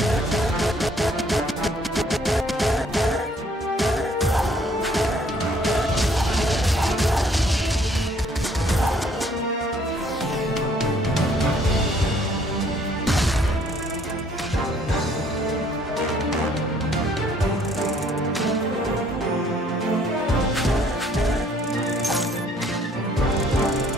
Never